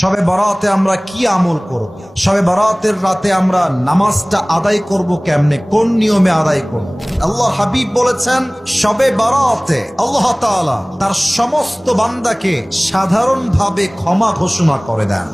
সবে বরাতে আমরা কি আমল করব? সবে বরাতের রাতে আমরা নামাজটা আদায় করব কেমনে? কোন নিয়মে আদায় করব? আল্লাহ হাবিব বলেছেন, সবে বরাতে আল্লাহ তাআলা তার সমস্ত বান্দাকে সাধারণভাবে ক্ষমা ঘোষণা করে দেন।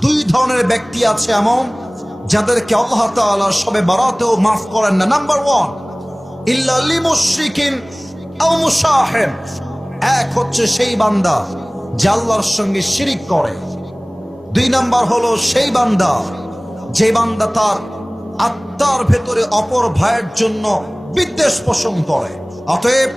দুই ধরনের ব্যক্তি আছে এমন, যাদেরকে আল্লাহ তাআলা সবে বারাতেও মাফ করেন না। নাম্বার ওয়ান, ইল্লা লিমুশরিকিন এক হচ্ছে সেই বান্দা যে আল্লাহর সঙ্গে শিরিক করে। দুই নাম্বার হলো সেই বান্দা, যে বান্দা তার আত্মার ভেতরে অপর ভাইয়ের জন্য বিদ্বেষ পোষণ করে। অতএব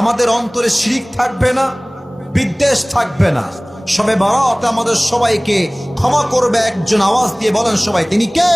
আমাদের অন্তরে শিরিক থাকবে না, বিদ্বেষ থাকবে না। সবে বারাত আমাদের সবাইকে ক্ষমা করবে, একজন আওয়াজ দিয়ে বলেন সবাই, তিনি কে?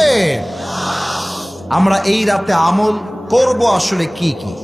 আমরা এই রাতে আমল করব আসলে কি কি?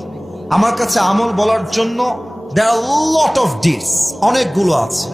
আমার কাছে আমল বলার জন্য লট অফ ডিটস অনেকগুলো আছে।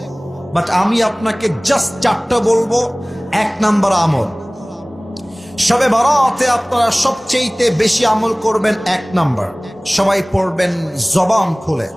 বাট আমি আপনাকে জাস্ট চারটা বলব। এক নাম্বার আমল। সবে বারাতে আপনারা সবচেয়েতে বেশি আমল করবেন এক নাম্বার। সবাই পড়বেন জবান খুলে।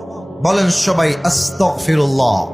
বলেন সবাই, আস্তাগফিরুল্লাহ।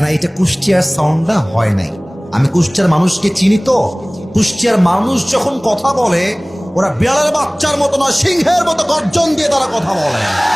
না এটা কুষ্টিয়ার সাউন্ডটা হয় নাই। আমি কুষ্টিয়ার মানুষকে চিনি তো। কুষ্টিয়ার মানুষ যখন কথা বলে, ওরা বিড়ালের বাচ্চার মতো না সিংহের মতো গর্জন দিয়ে তারা কথা বলে।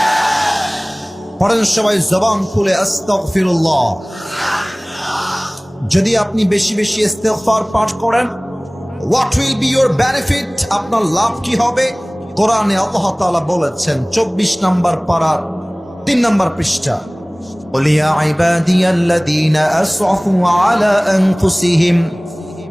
পড়েন সবাই জবান খুলে আস্তাগফিরুল্লাহ যদি আপনি বেশি বেশি ইস্তেগফার পাঠ করেন what will be your benefit আপনার লাভ কি হবে কোরআনে আল্লাহ তাআলা বলেছেন চব্বিশ নম্বর পারার তিন নম্বর পৃষ্ঠা قل يا عبادي الذين أسرفوا على أنفسهم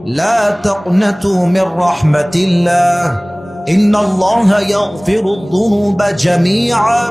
لا تقنطوا من رحمة الله إن الله يغفر الذنوب جميعا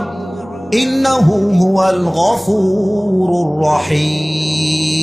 إنه هو الغفور الرحيم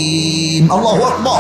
الله أكبر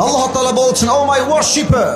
الله تعالى বলছেন Oh my worshipper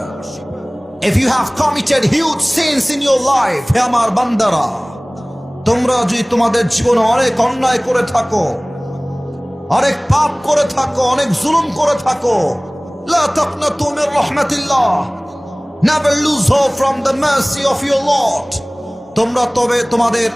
If you have committed huge sins in your life, হে আমার বান্দারা তোমরা যদি তোমাদের জীবনে অনেক অন্যায় করে থাকো অনেক পাপ করে থাকো অনেক জুলুম করে থাকো Never lose from the mercy of your Lord. তোমরা তবে তোমাদের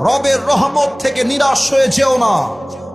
রবের রহমত থেকে নিরাশ হয়ে যেও না।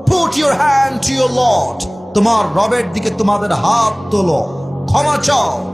Put your hand to your lord তোমার রবের দিকে তোমাদের হাত তোলো। ক্ষমা চাও।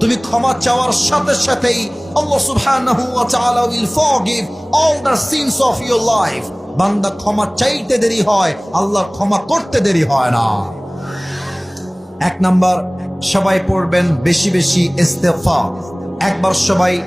তুমি ক্ষমা চাওয়ার সাথে সাথেই of your life বান্দা ক্ষমা দেরি হয় ক্ষমা করতে দেরি হয় না। এক নাম্বার, সবাই পড়বেন বেশি বেশি ইস্তেগফার। একবার সবাই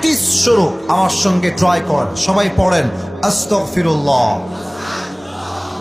প্র্যাকটিস শুরু আমার সঙ্গে ট্রাই করেন সবাই পড়েন, আস্তাগফিরুল্লাহ।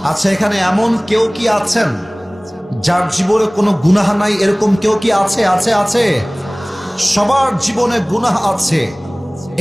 আচ্ছা এখানে এমন কেউ কি আছেন? যার জীবনে কোনো গুনাহ নাই, এরকম কেউ কি আছে? আছে আছে? সবার জীবনে গুনাহ আছে।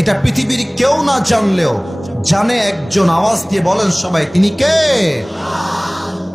এটা পৃথিবীর কেউ না জানলেও জানে একজন আওয়াজ দিয়ে বলেন সবাই, তিনি কে?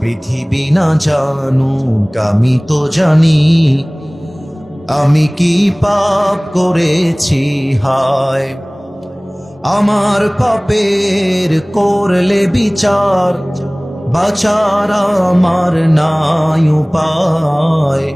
পৃথিবী না জানুক, আমি তো জানি। আমি কি পাপ করেছি, হায়? আমার পাপের করলে বিচার, বাচার আমার নাই উপায়।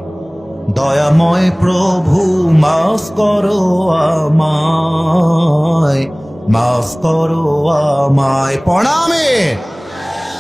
দয়াময় প্রভু, মাফ করো আমায়, মাফ করো আমায়। প্রণামে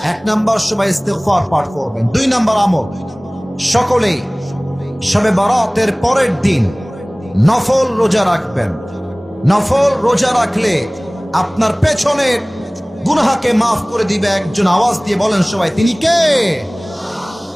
এক নাম্বার সবাই ইস্তেগফার পাঠ করবেন। দুই নাম্বার আমল। সকলেই সবে বারাতের পরের দিন নফল রোজা রাখবেন। নফল রোজা রাখলে আপনার পেছনের গুনাহাকে মাফ করে দিবে একজন আওয়াজ দিয়ে বলেন সবাই, তিনি কে?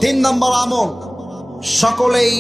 তিন নম্বর আমল, সকলেই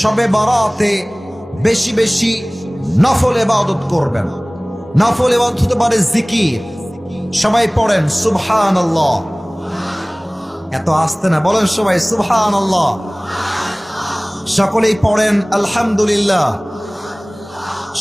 সবে বারাতে বেশি বেশি নফল এবাদত করবেন। নফল এবাদত হতে পারে জিকির। সবাই পড়েন সুবহান এত আসতে না, বলেন সবাই সুবহান আল্লাহ সকলেই পড়েন, আলহামদুলিল্লাহ।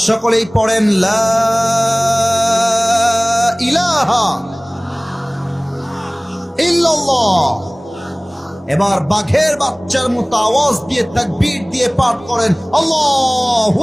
সকলেই পড়েন, লা ইলাহা এবার বাঘের বাচ্চার মতো আওয়াজ দিয়ে, তাকবীর দিয়ে পাঠ করেন, আল্লাহু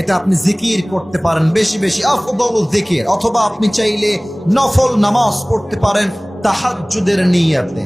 এটা আপনি জিকির করতে পারেন, বেশি বেশি আফদল জিকির, অথবা আপনি চাইলে নফল নামাজ পড়তে পারেন, তাহাজ্জুদের নিয়াতে।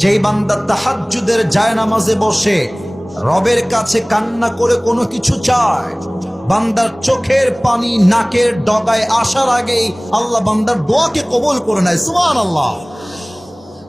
যেই বান্দা তাহাজ্জুদের যায় নামাজে বসে, রবের কাছে কান্না করে কোনো কিছু চায়, বান্দার চোখের পানি নাকের ডগায় আসার আগেই আল্লাহ বান্দার দোয়াকে কবুল করে নেয়। সুমান আল্লাহ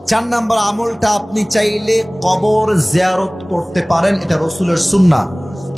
চার নাম্বার আমলটা আপনি চাইলে কবর জিয়ারত করতে পারেন, এটা রসুলের সুন্না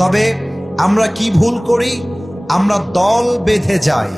তবে আমরা কি ভুল করি? আমরা দল বেঁধে যাই।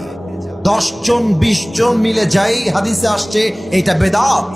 দশ জন বিশ জন মিলে যাই, হাদিসে আসছে, এটা বেদাত।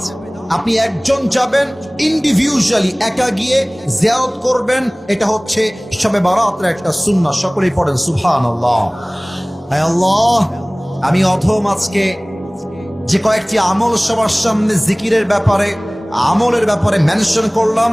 আপনি একজন যাবেন ইন্ডিভিজুয়ালি একা গিয়ে জিয়ারত করবেন, এটা হচ্ছে সবে বারাতের একটা সুন্না সকলেই পড়েন সুবহান আল্লাহ আল্লাহ, আমি অধম আজকে যে কয়েকটি আমল সবার সামনে জিকিরের ব্যাপারে, আমলের ব্যাপারে মেনশন করলাম।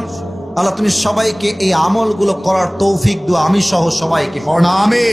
আল্লাহ, তুমি সবাইকে এই আমলগুলো করার তৌফিক দু আমি সহ সবাইকে প্রণামে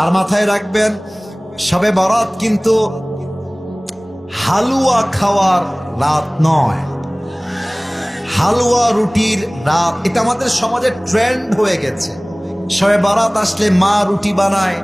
আর মাথায় রাখবেন, সবে বারাত কিন্তু হালুয়া খাওয়ার রাত নয়। হালুয়া রুটির রাত, এটা আমাদের সমাজে ট্রেন্ড হয়ে গেছে। সবে বারাত আসলে মা রুটি বানায়,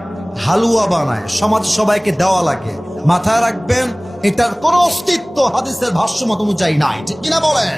হালুয়া বানায়, সমাজ সবাইকে দেওয়া লাগে। মাথায় রাখবেন, এটার কোনো অস্তিত্ব হাদিসের ভাষ্য মত অনুযায়ী নাই, ঠিক কিনা বলেন?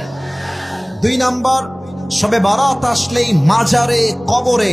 দুই নাম্বার, সবে বারাত আসলেই মাজারে, কবরে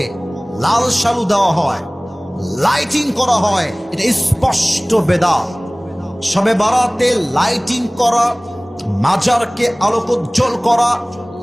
লাল শালু দেওয়া হয় লাইটিং করা হয়, এটা স্পষ্ট বেদা সবে বারাতে লাইটিং করা, মাজারকে আলোকোজ্জ্বল করা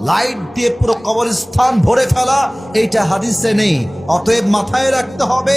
লাইট দিয়ে পুরো কবরস্থান ভরে ফেলা, এইটা হাদিসে নেই। অতএব মাথায় রাখতে হবে,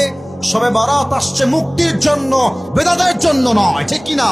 সবে বারাত আসছে মুক্তির জন্য, বেদাতের জন্য নয়, ঠিক কিনা?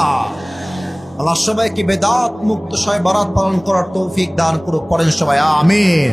আল্লাহ সবাইকে বেদাত মুক্ত সবাই বারাত পালন করার তৌফিক দান করুক, পড়েন সবাই, আমিন।